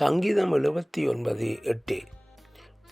சங்கீதம் எழுபத்தி ஒன்பது எட்டு.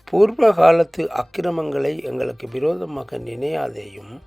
பூர்வ காலத்து அக்கிரமங்களை எங்களுக்கு விரோதமாக நினையாதேயும்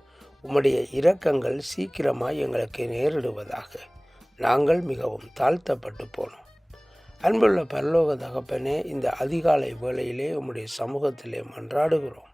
உம்முடைய இரக்கங்கள் சீக்கிரமாய் எங்களுக்கு நேரிடுவதாக நாங்கள் மிகவும் தாழ்த்தப்பட்டு போனோம். அன்புள்ள பரலோக தகப்பனே இந்த அதிகாலை வேளையிலே உம்முடைய சமூகத்திலே மன்றாடுகிறோம்.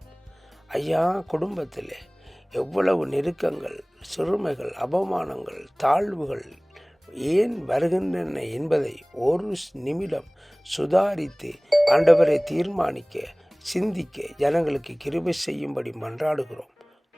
ஐயா குடும்பத்திலே எவ்வளவு நெருக்கங்கள் சிறுமைகள் அவமானங்கள் தாழ்வுகள் ஏன் வருகின்றன என்பதை ஒரு நிமிடம் சுதாரித்து ஆண்டவரை தீர்மானிக்க சிந்திக்க ஜனங்களுக்கு கிருபை செய்யும்படி மன்றாடுகிறோம்.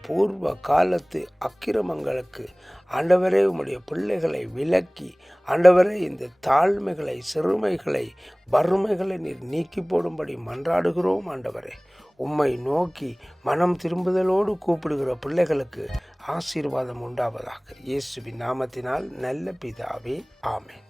பூர்வ காலத்து அக்கிரமங்களுக்கு ஆண்டவரே உம்முடைய பிள்ளைகளை விலக்கி ஆண்டவரே இந்த தாழ்மைகளை சிறுமைகளை வறுமைகளை நீர் நீக்கி போடும்படி மன்றாடுகிறோம் ஆண்டவரே. உம்மை நோக்கி மனம் திரும்புதலோடு கூப்பிடுகிற பிள்ளைகளுக்கு ஆசீர்வாதம் உண்டாவதாக இயேசுவின் நாமத்தினால் நல்ல பிதாவே ஆமேன்.